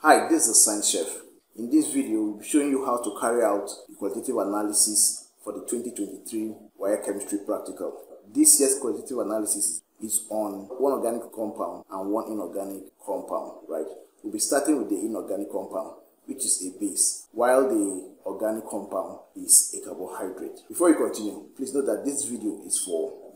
Hi, this is Science Chef. In this video, we'll be showing you how to carry out the qualitative analysis for the 2023 Wire Chemistry Practical. This year's qualitative analysis is on one organic compound and one inorganic compound, right? We'll be starting with the inorganic compound, which is a base, while the organic compound is a carbohydrate. Before we continue, please note that this video is for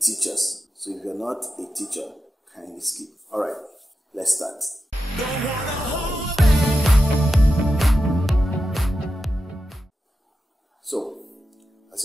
teachers. So if you're not a teacher, kindly skip. Alright, let's start.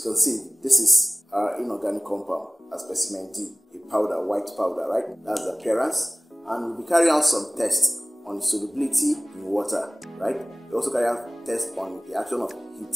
Can see, this is our inorganic compound, as specimen D, a powder, white powder, right? That's the appearance. And we'll be carrying out some tests on solubility in water, right? We also carry out tests on the action of heat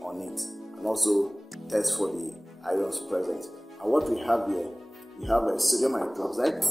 on it, and also tests for the ions present. And what we have here, we have a sodium hydroxide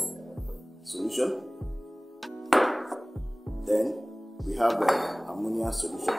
solution. Then we have an ammonia solution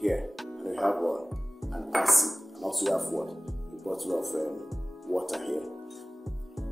here, and we have uh, an acid, also have what a bottle of um, water here.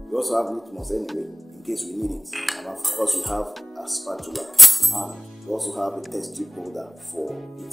We also have litmus anyway, in case we need it, and of course we have a spatula, and we also have a test tube holder for eating.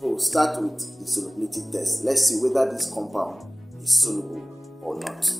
So we'll start with the solubility test. Let's see whether this compound is soluble or not.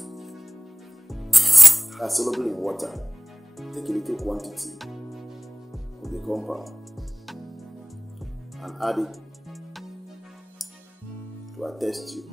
That's soluble in water. Take a little quantity of the compound and add it to a test tube.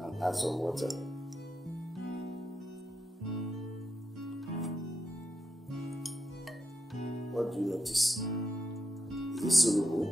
And add some water. What do you notice? Is it soluble?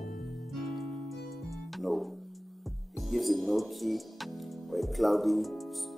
No. It gives a milky or a cloudy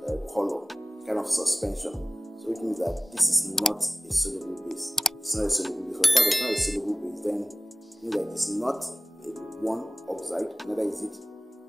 uh, color, kind of suspension. So it means that this is not a soluble base. It's not a soluble base. For fact, it's not a soluble base, then it means that it's not a one oxide, neither is it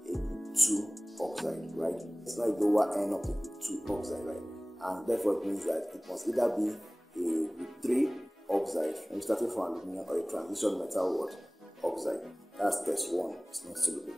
a two oxide, right? It's not a lower end of the two oxide, right? And therefore it means that it must either be a three oxide, you starting from aluminum or a transition metal what oxide. That's test one. It's not soluble.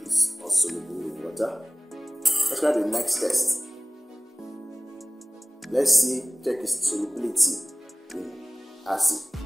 It's not soluble in water. Let's try the next test. Let's see check its solubility in acid.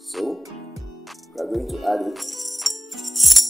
So we are going to add it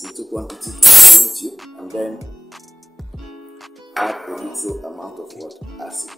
into quantity to tube and then add a little amount of what acid.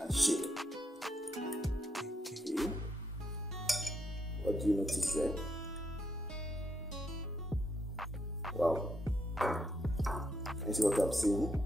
And shake. Okay. What do you notice there? You see what I'm seeing?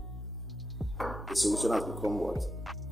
The solution has become what?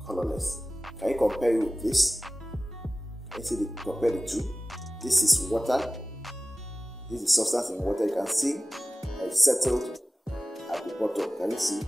Colorless. Can you compare it with this? You see the compare the two? This is water. This is substance in water. You can see it's settled at the bottom. Can you see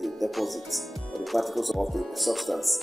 the deposits or the particles of the substance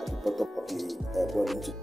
at the bottom of the uh, boiling tube?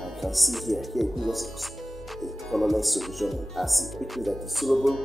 And you can see here, here it gives us a colorless solution in acid, which means that it's soluble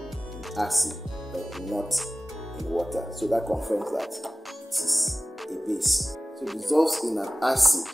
acid but not in water. So that confirms that it is a base. So it dissolves in an acid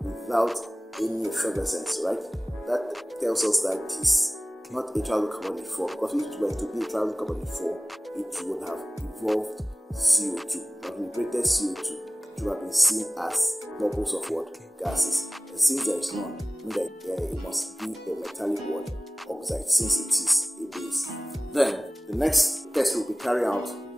without any effervescence, right? That tells us that it is not a trioxocarbonate 4 because if it were to be a trioxocarbonate 4, it would have evolved CO2, have liberated CO2 to have been seen as bubbles of what? Gases. And since there is none, means that it must be a metallic what? Oxide since it is a base. Then the next test we'll be carried out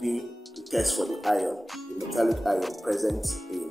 be to test for the ion, the metallic ion present in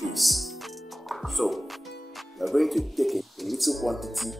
base. So we are going to take a, little quantity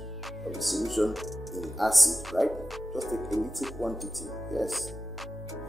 of the solution in acid, right? Just take a little quantity, yes,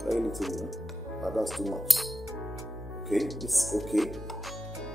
very little, you know, but that's too much. Okay, this is okay,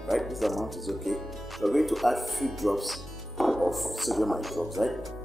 right? This amount is okay. We are going to add few drops of sodium hydroxide.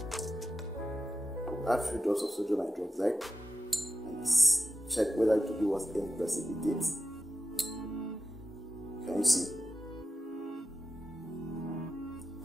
Add few drops of sodium hydroxide and check whether it will give us any precipitate. Can you see?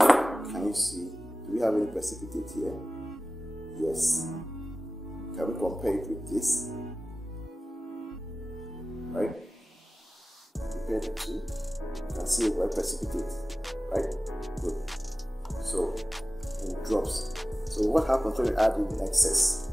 Can you see? Do we have any precipitate here? Yes. Can we compare it with this? Right? Compare the two. You can see a white precipitate. Right? Good. What happens when you add in excess?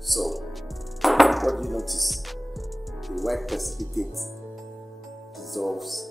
So what do you notice? The white precipitate dissolves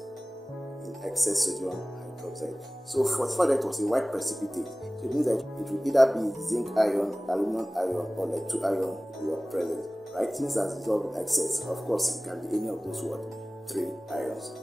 in excess sodium hydroxide. So for that was a white precipitate, so it means that it will either be zinc ion, aluminum ion, or lead two ion are present. Right? It has dissolved in excess, of course it can be any of those what three ions.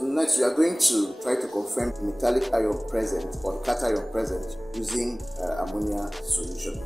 So next we are going to try to confirm metallic ion present or cation present using uh, ammonia solution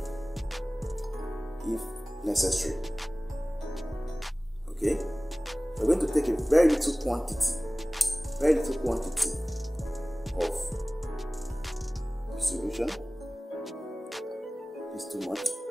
if necessary. Okay, we're going to take a very little quantity, very little quantity of solution. It's too much.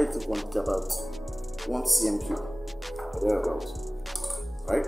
Little quantity about one cm cube or thereabouts. Right?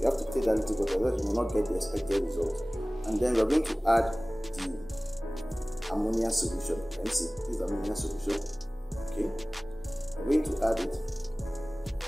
You have to take that little bit, otherwise you will not get the expected result. And then we're going to add the ammonia solution. Can you see? This ammonia solution. Okay. I'm going to add it.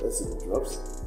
Let's see the drops.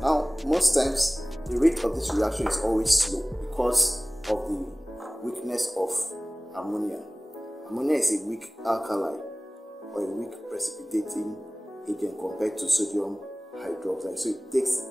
Now, most times the rate of this reaction is always slow because of the weakness of ammonia. Ammonia is a weak alkali or a weak precipitating agent compared to sodium hydroxide. So it takes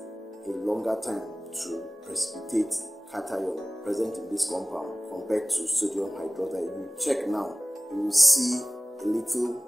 a longer time to precipitate cation present in this compound compared to sodium hydroxide. If you check now, you will see a little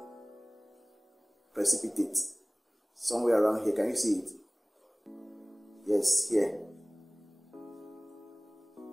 precipitate somewhere around here. Can you see it? Yes, here.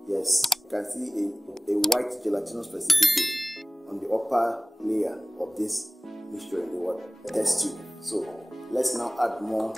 Yes, you can see a, a white gelatinous precipitate on the upper layer of this mixture in the water test tube. So let's now add more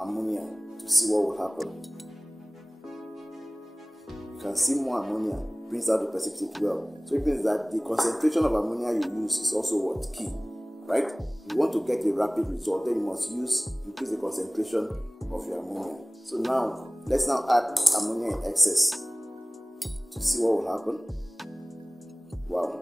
ammonia to see what will happen. You can see more ammonia brings out the precipitate well. So it means that the concentration of ammonia you use is also what key, right? You want to get a rapid result, then you must use increase the concentration of your ammonia. So now let's now add ammonia in excess to see what will happen. Wow,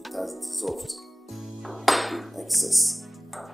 it has dissolved in excess.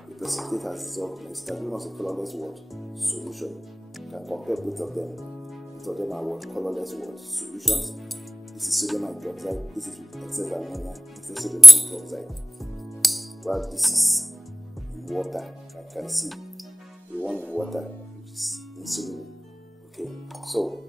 The precipitate has dissolved in excess. That a colorless what solution. You can compare both of them. Both of them are what colorless what solutions. This is sodium hydroxide. This is excess ammonia. This is sodium hydroxide. Well, this is in water. I can see the one in water, which is insoluble. Okay, so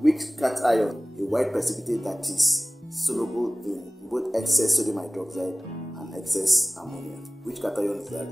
weak cation, a white precipitate that is soluble in both excess sodium hydroxide and excess ammonia. Which cation is that?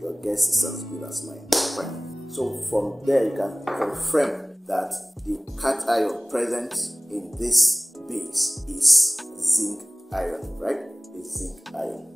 Your guess is as good as mine. So from there you can confirm that the cation present in this base is zinc ion, right? It's zinc ion.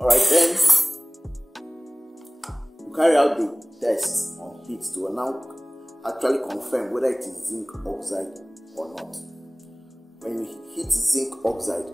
Alright then you carry out the test on heat to now actually confirm whether it is zinc oxide or not. When you heat zinc oxide,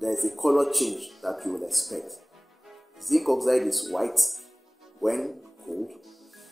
there is a color change that you will expect. Zinc oxide is white when cold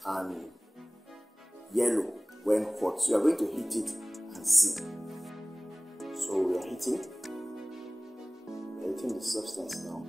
and yellow when hot. So you are going to heat it and see. So we are heating. We are the substance now.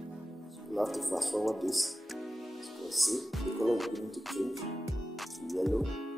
So we'll have to fast forward this. So you can see the color is beginning to change to yellow.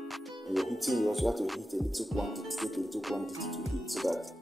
When you're heating, you also have to heat a little quantity, take a little quantity to heat so that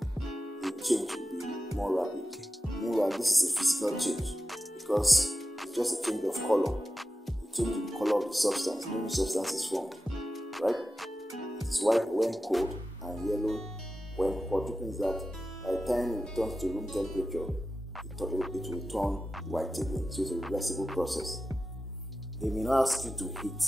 the change will be more rapid. Meanwhile, this is a physical change because it's just a change of color change in color of the substance, new substance is formed, right? It's white when cold and yellow when hot. It means that by the time it turns to room temperature, it, it will turn white again. So it's a reversible process. They may not ask you to heat.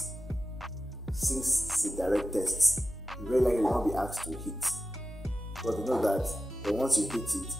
Since it's a direct test, you very likely will not be asked to heat. But you know that but once you heat it,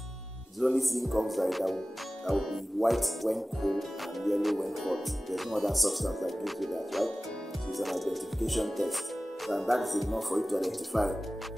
it's only zinc oxide that will that will be white when cold and yellow when hot. There's no other substance that gives you that, right? So it's an identification test. And that is enough for you to identify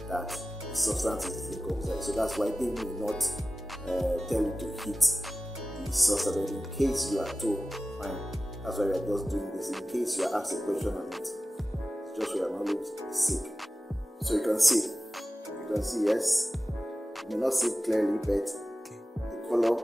that the substance is zinc oxide. So that's why they may not uh, tell you to heat the substance. in case you are told, fine, that's why we are just doing this. In case you are asked a question on it, it's just for your knowledge sake. So you can see, you can see yes, you may not see clearly, but Okay. the color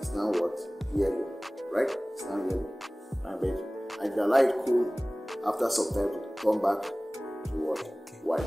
is now what yellow, right? It's now yellow. And if you allow it cool after some time to come back to what white,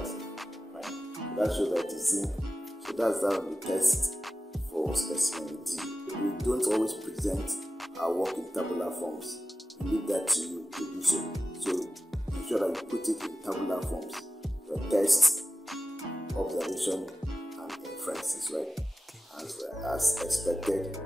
right? So that shows that it is zinc. So that's that on the test for specimen D. We don't always present our work in tabular forms. We leave that to you to do so. So ensure that you put it in tabular forms. Your test, observation, and inferences, right? As, as expected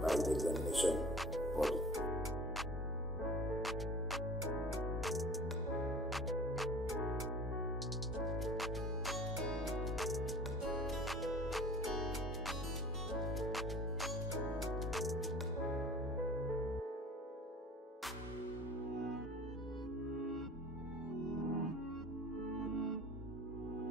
by the examination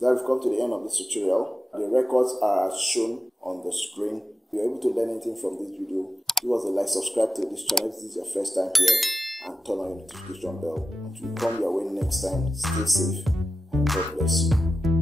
Now we've come to the end of this tutorial. The records are shown on the screen. If you're able to learn anything from this video, give us a like, subscribe to this channel if this is your first time here, and turn on your notification bell. Until we come your way next time, stay safe and God bless you.